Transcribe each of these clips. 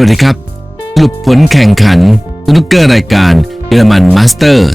สวัสดีครับ สรุปผลแข่งขันสนุกเกอร์รายการเยอรมันมาสเตอร์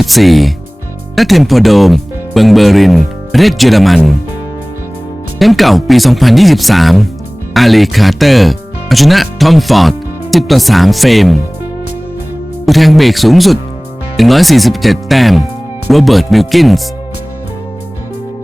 2024ณเทมโพโดม เบิงเบอรินประเทศเยอรมันแชมป์เก่าปี 2023 อาลีคาร์เตอร์เอาชนะทอมฟอร์ด 10 ต่อ 3 เฟรมผู้แทงเบรกสูงสุด 147 แต้มโรเบิร์ตมิลกินส์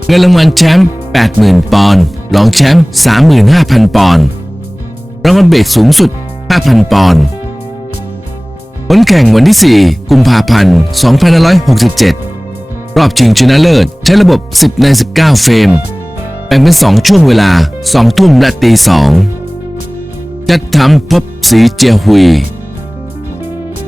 เงินรางวัลแชมป์ 80,000 ปอนด์รองแชมป์ 35,000 ปอนด์ รางวัลเบรกสูงสุด 5,000 ปอนด์ผลแข่งวันที่ 4 กุมภาพันธ์ 2567 รอบชิงชนะเลิศ ใช้ระบบ 10 ใน 19 เฟรม แบ่งเป็น 2 ช่วงเวลา 2 ทุ่มและตี 2 จัดทำพบสีเจียฮุย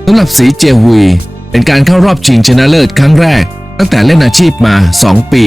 สำหรับสีเจียฮุย เป็นการเข้ารอบชิงชนะเลิศครั้งแรก ตั้งแต่เล่นอาชีพมา 2 ปี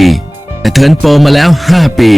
แต่เทิร์นโปรมาแล้ว 5 ปี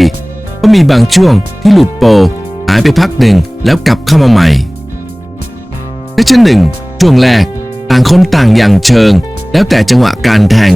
ก็มีบางช่วงที่หลุดโปร หายไปพักหนึ่งแล้วกลับเข้ามาใหม่เซสชั่นหนึ่งช่วงแรก ต่างคนต่างอย่างเชิง แล้วแต่จังหวะการแทง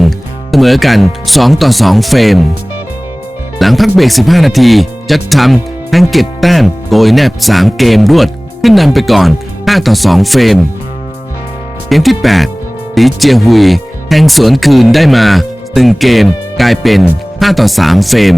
เสมอกัน 2 ต่อ 2 เฟรม หลังพักเบรก 15 นาทีจัดทำแทงเก็บแต้มโกยแนบ 3 เกมรวด ขึ้นนำไปก่อน 5 ต่อ 2 เฟรม เกมที่8สีเจียฮุยแทงสวนคืนได้มาตึงเกมกลายเป็น 5 ต่อ 3 เฟรม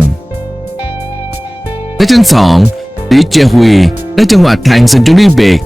และจัน2 สีเจฮุยได้จังหวะแทงเซนจูรี่เบรก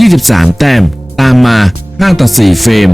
123 แต้ม ตามมา 5 ต่อ 4 เฟรม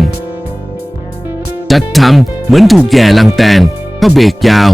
จัดทำเหมือนถูกแย่ลังแตน เข้าเบรกยาว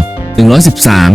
113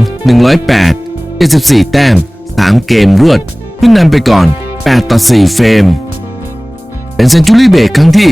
108 74 แต้ม 3 เกมรวด ขึ้นนำไปก่อน 8 ต่อ 4 เฟรม เป็นเซนจูรี่เบรกครั้งที่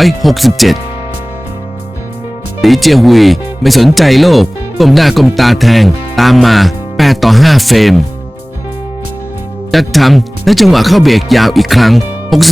967สีเจียฮุยไม่สนใจโลกก้มหน้าก้มตาแทงตามมา 8 ต่อ 5 เฟรม จัดทำและจังหวะเข้าเบรกยาวอีกครั้ง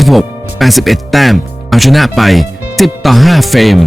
66 81 แต้ม เอาชนะไป 10 ต่อ 5 เฟรม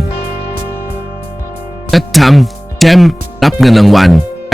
จัดทำแชมป์รับเงินรางวัล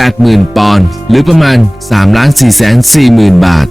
80,000 ปอนด์หรือประมาณ3ล้าน4แสน4หมื่นบาท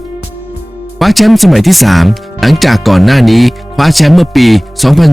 คว้าแชมป์สมัยที่ 3 หลังจากก่อนหน้านี้ คว้าแชมป์เมื่อปี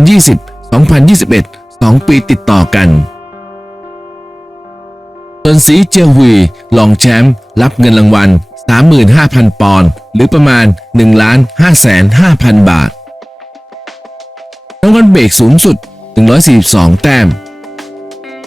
2020 2021 2 ปีติดต่อกัน ส่วนสีเจียวฮุยรองแชมป์รับเงินรางวัล 35,000 ปอนด์หรือประมาณ1ล้าน5แสน5,000 บาทรางวัลเบรกสูงสุด 142 แต้ม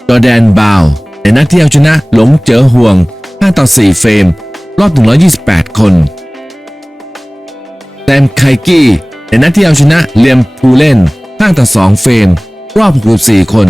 จอแดนบาวในนัดที่เอาชนะหลงเจอห่วง 5 ต่อ 4 เฟรม รอบ 128 คนแซมไคกี้ในนัดที่เอาชนะเลียมพูเล่น 5 ต่อ 2 เฟรม รอบ 64 คน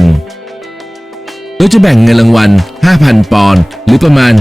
โดยจะแบ่งเงินรางวัล 5,000 ปอนด์หรือประมาณ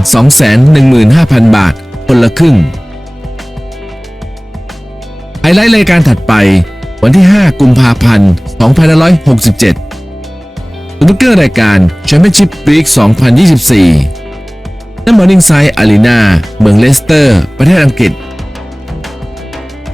215,000 บาท คนละครึ่ง ไฮไลท์รายการถัดไป วันที่ 5 กุมภาพันธ์2567สนุกเกอร์รายการแชมเปี้ยนชิพลีก2024ณมอร์นิงไซด์อารีนาเมืองเลสเตอร์ ประเทศอังกฤษ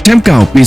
แชมป์เก่าปี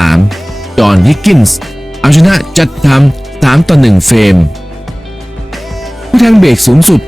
2023 จอห์นฮิกกินส์เอาชนะจัดทำ3ต่อ1เฟรม ผู้แทงเบรกสูงสุด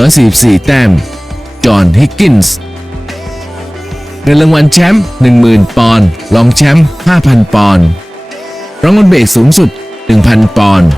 144 แต้ม จอห์น ฮิกกินส์เงินรางวัลแชมป์ 10,000 ปอนด์ รองแชมป์ 5,000 ปอนด์ รางวัลเบรกสูงสุด 1,000 ปอนด์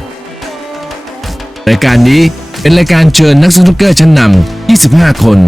รายการนี้เป็นรายการเชิญนักสนุกเกอร์ชั้นนำ 25 คน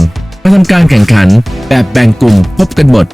มาทำการแข่งขันแบบแบ่งกลุ่มพบกันหมด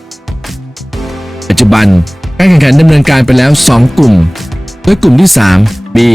ปัจจุบันการแข่งขันดำเนินการไปแล้ว 2 กลุ่ม โดยกลุ่มที่ 3 มี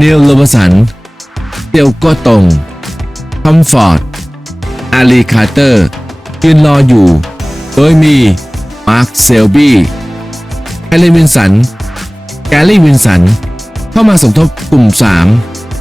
นิลโลบสัน เตียวโกตงทอมฟอร์ดอาลีคาร์เตอร์ยืนรออยู่ โดยมี มาร์คเซลบี้แฮร์รี่วินสัน แกลลี่วินสัน เข้ามาสมทบกลุ่ม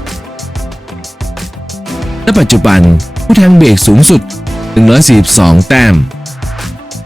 3 และปัจจุบันผู้แทงเบรกสูงสุด 142 แต้ม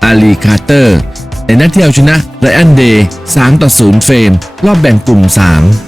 อาลีคาร์เตอร์ ในนัดที่เอาชนะไรอันเดย์3ต่อ0เฟรม รอบแบ่งกลุ่ม 3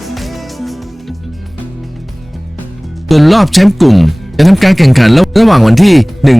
ส่วนรอบแชมป์กลุ่ม จะทำการแข่งขันระหว่างวันที่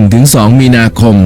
1-2 มีนาคม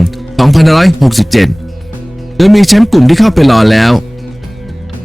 2567 โดยมีแชมป์กลุ่มที่เข้าไปรอแล้ว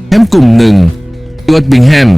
แชมป์กลุ่ม1จวดบิงแฮม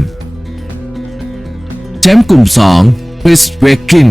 แชมป์กลุ่ม2คริสเวกิน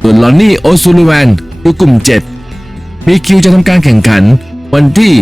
ส่วนลอนนี่โอซูลูแวนอยู่กลุ่ม 7 มีคิวจะทำการแข่งขันวันที่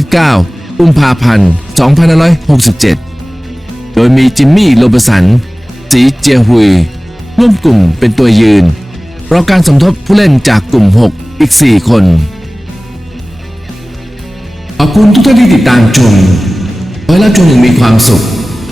28-29 กุมภาพันธ์ 2567 ดยมีจิมมี่โรเบสัน สีเจียฮุย ร่วมกลุ่มเป็นตัวยืน รอการสมทบผู้เล่นจากกลุ่ม 6 อีก 4 คน ขอบคุณทุกท่านที่ติดตามชมขอให้รับชมอย่างมีความสุข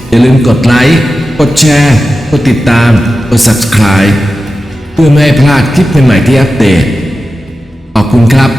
อย่าลืมกดไลค์ กดแชร์ กดติดตาม กด subscribe เพื่อไม่ให้พลาดคลิปใหม่ๆที่อัปเดต ขอบคุณครับ